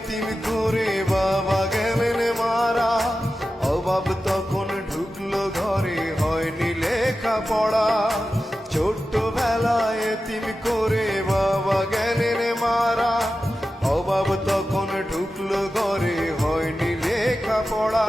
এতিম করে বাবা গেলেন মারা। অভাব তখন ঢুকলো ঘরে, হয়নি লেখা লেখাপড়া। ছোট্টবেলা এতিম করে বাবা গেলেন মারা। অভাব তখন ঢুকলো ঘরে, হয়নি লেখা পড়া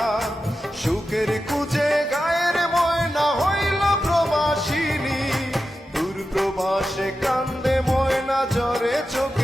সুখের কুচে গায়ের ময়না হইল প্রবাসিনী। দূর প্রবাসে কান্দে ময়না, জ্বরে চোখ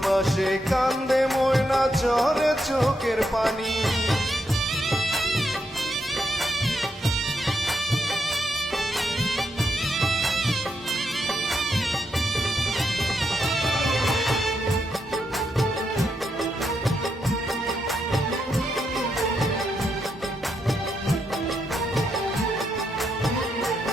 প্রবাসে কান্দে ময়না চরে চোখের পানি।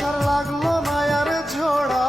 সংসার লাগল মায়ার ঝোড়া।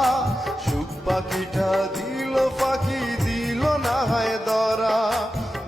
সুখ পাখিটা দিল, পাখি দিল না হায় দরা।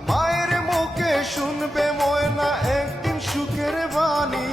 মায়ের মুখে শুনবে ময়না একদিন সুখের বাণী।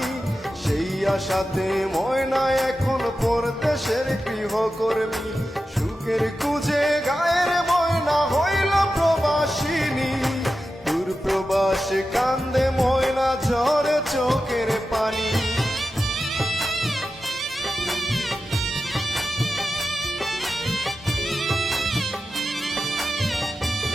সেই আশাতে ময়না এখন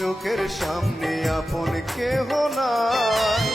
চোখের সামনে আপন কেহ নাই।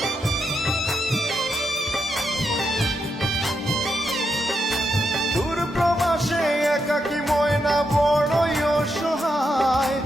দূর প্রবাসে একাকি ময়না বড়ই অসহায়।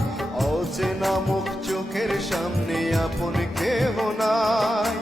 অচেনা মুখ চোখের সামনে আপন কেহ নাই।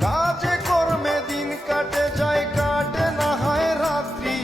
কাজে কর্মে দিন কাটে যায়, কাটে না হয় রাত্রি।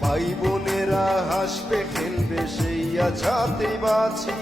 ভাই বোনেরা হাসবে, খেলবে, সেই আছাতে বাছি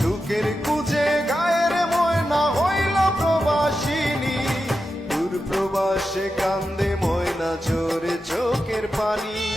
সুখের কুজে গায়ের ময়না হইল প্রবাসিনী। দূর প্রবাসে কান্দে ময়না জোরে চোখের পানি।